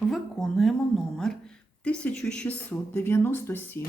Виконуємо номер 1697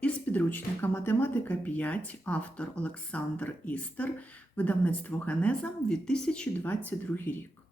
із підручника Математика 5, автор Олександр Істер, видавництво Генеза 2022 рік.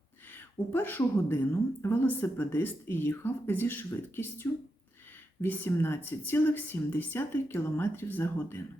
У першу годину велосипедист їхав зі швидкістю 18,7 км за годину.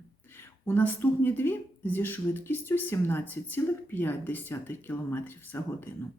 У наступні дві зі швидкістю 17,5 км за годину.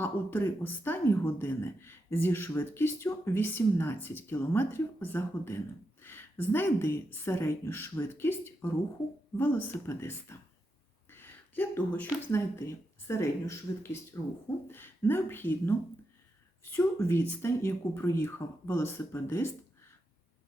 А у три останні години зі швидкістю 18 км за годину. Знайди середню швидкість руху велосипедиста. Для того, щоб знайти середню швидкість руху, необхідно всю відстань, яку проїхав велосипедист,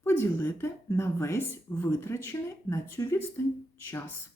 поділити на весь витрачений на цю відстань час.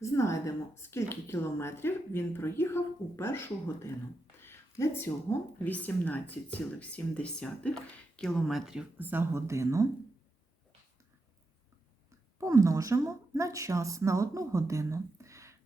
Знайдемо, скільки кілометрів він проїхав у першу годину. Для цього 18,7 кілометрів за годину помножимо на час на одну годину.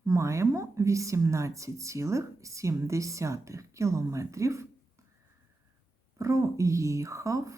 Маємо 18,7 кілометрів проїхав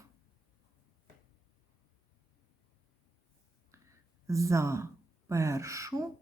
за першу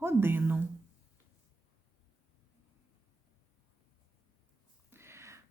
годину.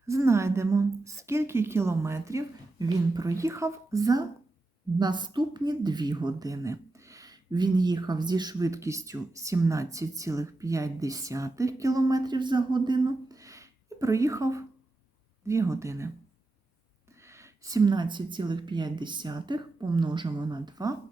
Знайдемо, скільки кілометрів він проїхав за наступні 2 години. Він їхав зі швидкістю 17,5 км за годину і проїхав 2 години. 17,5 помножимо на 2,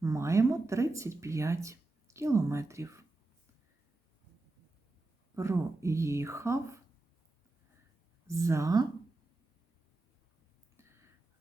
маємо 35 кілометрів. Проїхав за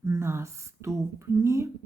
наступні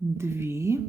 2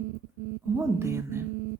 години.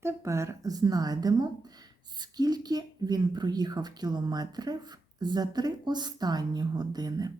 Тепер знайдемо, скільки він проїхав кілометрів за три останні години.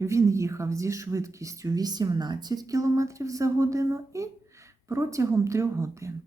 Він їхав зі швидкістю 18 км за годину і протягом 3 годин.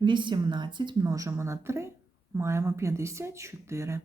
18 множимо на 3, маємо 54.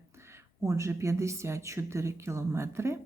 Отже, 54 кілометри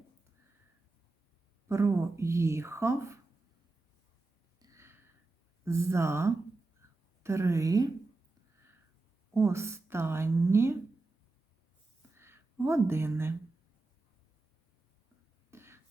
проїхав за 3 останні години.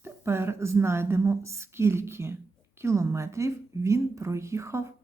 Тепер знайдемо, скільки кілометрів він проїхав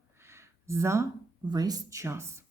за весь час.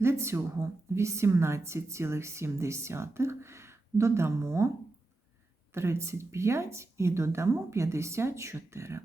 Для цього 18,7 додамо 35 і додамо 54.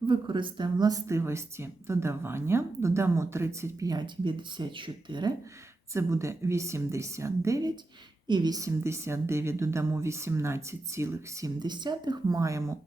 Використаємо властивості додавання, додамо 35 54, це буде 89, і 89 додамо 18,7, маємо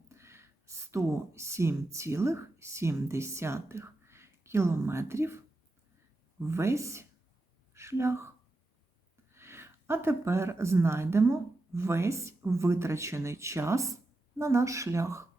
107,7 кілометрів весь шлях. А тепер знайдемо весь витрачений час на наш шлях.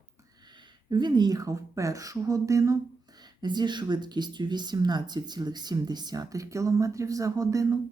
Він їхав першу годину зі швидкістю 18,7 км за годину.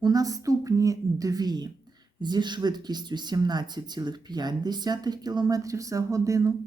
У наступні дві зі швидкістю 17,5 км за годину,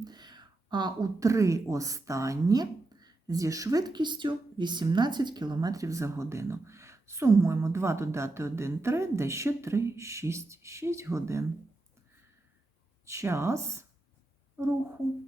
а у три останні зі швидкістю 18 км за годину. Сумуємо 2 додати 1 3, де ще 3 6, 6 годин. Час руху.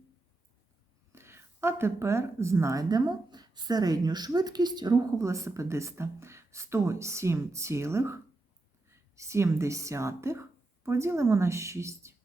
А тепер знайдемо середню швидкість руху велосипедиста 107,7 поділимо на 6.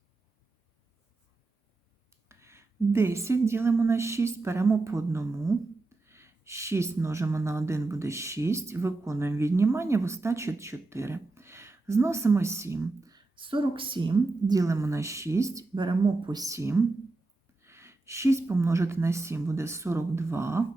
10 ділимо на 6, беремо по одному. 6 множимо на 1 буде 6. Виконуємо віднімання в остачі 4. Зносимо 7. 47 ділимо на 6, беремо по 7. 6 помножити на 7 буде 42.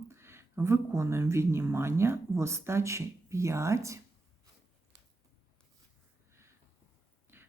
Виконуємо віднімання в остачі 5.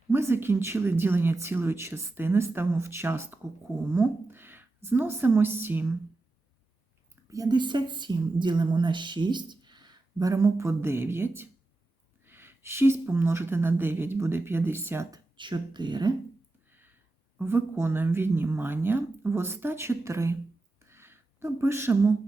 Ми закінчили ділення цілої частини, ставимо в частку кому, зносимо 7. 57 ділимо на 6, беремо по 9. 6 помножити на 9 буде 54. Виконуємо віднімання в остачі 3. Допишемо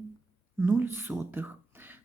0 сотих.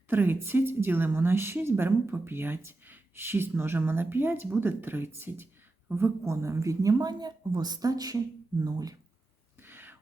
30 ділимо на 6, беремо по 5. 6 множимо на 5 буде 30. Виконуємо віднімання в остачі 0.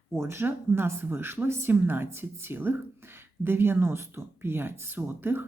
Отже, в нас вийшло 17,95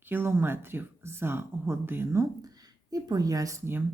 кілометрів за годину. І пояснюємо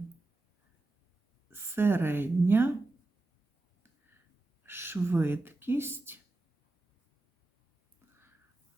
середня швидкість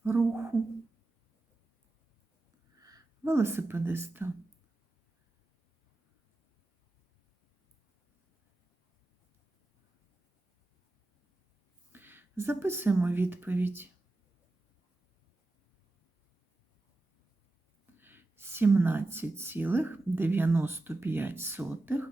руху велосипедиста. Записуємо відповідь. 17,95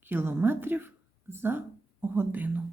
кілометрів за годину.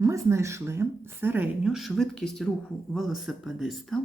Ми знайшли середню швидкість руху велосипедиста,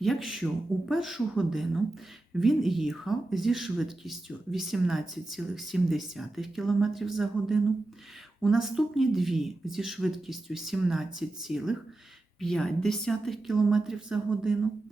якщо у першу годину він їхав зі швидкістю 18,7 км за годину, у наступні дві зі швидкістю 17,5 км за годину,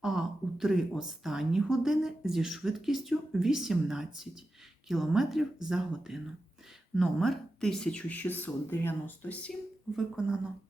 а у три останні години зі швидкістю 18 км за годину. Номер 1697 виконано.